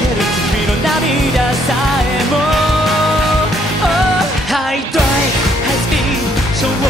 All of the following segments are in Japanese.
月の涙さえも。Oh High Drive High Speed 衝動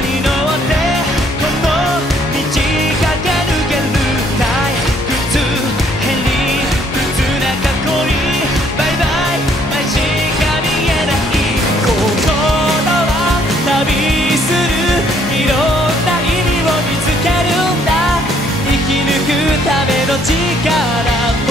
に乗ってこの道駆け抜ける退屈変に普通な格好にバイバイ前しか見えない。心は旅する。いろんな意味を見つけるんだ。生き抜くための力。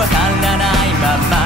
わからないまま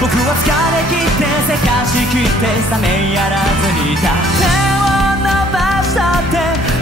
僕は疲れ切ってせかしきって冷めやらずにいた。手を伸ばしたって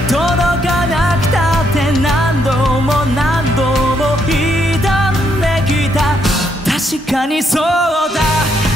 届かなくたって何度も何度も挑んできた。確かにそうだ。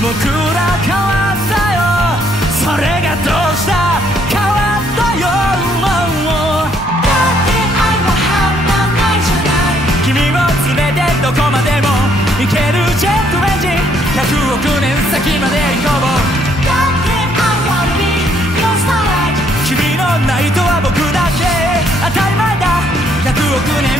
僕ら変わったよ。それがどうした？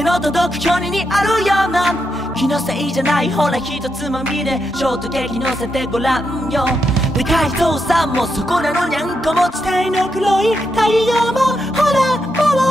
手の届く距離にあるような気のせいじゃないほらひとつまみでショートケーキ乗せてごらんよ。でかい父さんもそこらのにゃんこも地底の。黒い太陽もほら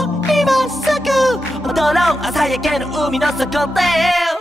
もう今すぐ。踊ろう朝焼けの海の底で。